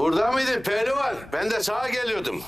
Burada mıydın pehlivan? Ben de sağa geliyordum.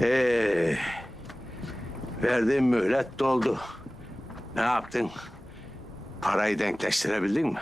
Ee, verdiğim mühlet doldu. Ne yaptın? Parayı denkleştirebildin mi?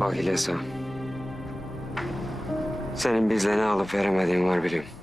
Bak İlyas'a. Senin bizle ne alıp veremediğin var biliyorum.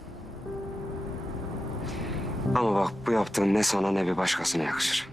Ama bak bu yaptığın ne sana ne bir başkasına yakışır.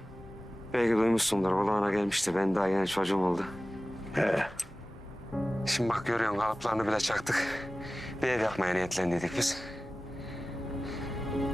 Belki duymuşsundur kulağına gelmişti. Ben daha yeni çocuğum oldu. He. Şimdi bak görüyorsun kalıplarını bile çaktık. Bir ev yapmaya niyetlendiydik biz.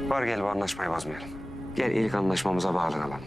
Var gel bu anlaşmayı bozmayalım. Gel ilk anlaşmamıza bağlı kalalım.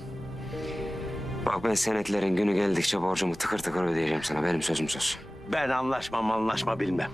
Bak ben senetlerin günü geldikçe borcumu tıkır tıkır ödeyeceğim sana. Benim sözüm söz. Ben anlaşma anlaşma bilmem.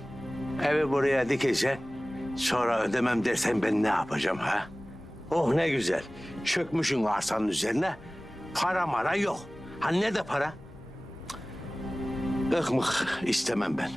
Evi buraya dikeceksin. Sonra ödemem dersen ben ne yapacağım ha? Oh ne güzel. Çökmüşün arsanın üzerine. Para mara yok. Ha ne de para? Cık, Ikmık istemem ben.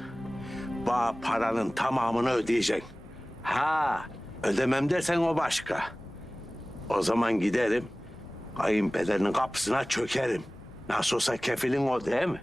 Ba paranın tamamını ödeyeceksin. Ha ödemem dersen o başka. O zaman giderim. Kayınpederinin kapısına çökerim. Nasıl olsa kefilin o değil mi?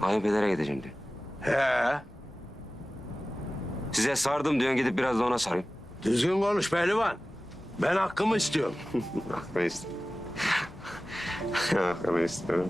Kayınpedere gideceğim diyor. He. Size sardım diyorsun gidip biraz da ona sarayım. Düzgün konuş pehlivan. Ben hakkımı istiyorum. Hakkımı istiyorum. Hakkımı istiyorum.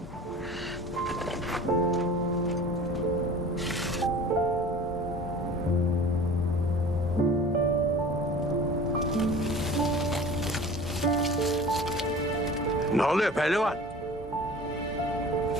Ne oluyor pehlivan?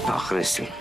Hakkını istiyorum.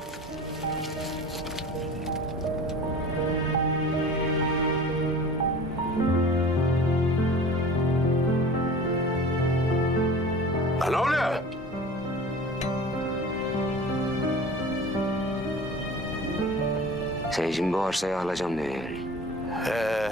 Ne oluyor? Sen şimdi bu arsayı alacağım diyor yani. He.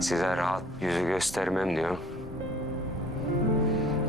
Size rahat yüzü göstermem diyor.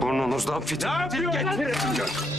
Burnunuzdan fitil fitil diyor.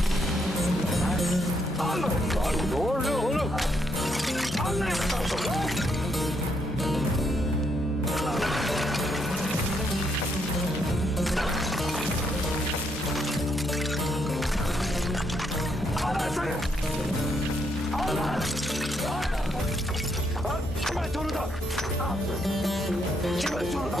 这个就是他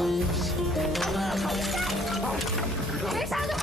没杀掉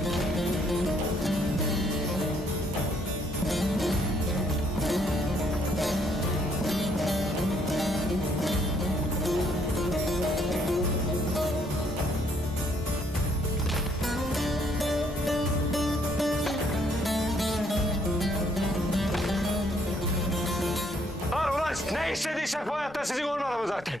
ne istediysek bu hayatta sizin olmadı mı zaten?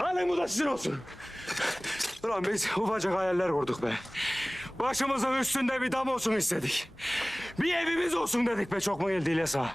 Alın bu da sizin olsun. Ulan biz ufacık hayaller kurduk be. Başımızın üstünde bir dam olsun istedik. Bir evimiz olsun dedik be çok mu geldi İlyas ağa?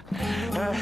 He?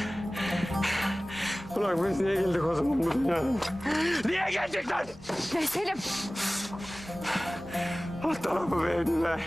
Ulan biz niye geldik o zaman bu dünyaya? Niye geldik lan? Veselim. Alt tarafı bir evdi be.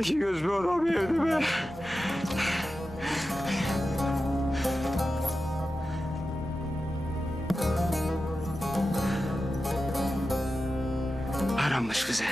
İki göz bir oda bir evdi be. Aranmış bize.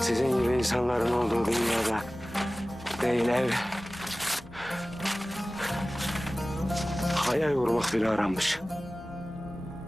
Sizin gibi insanların olduğu dünyada değil ev. Hayal vurmak bile aranmış.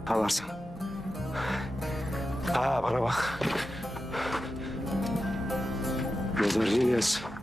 Alarsın. Ha bana bak. Mezarcı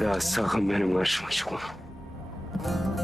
Daha sakın benim karşıma çıkma.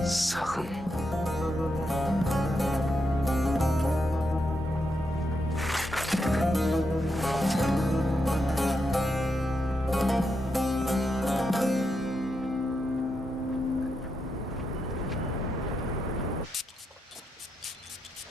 Sakın.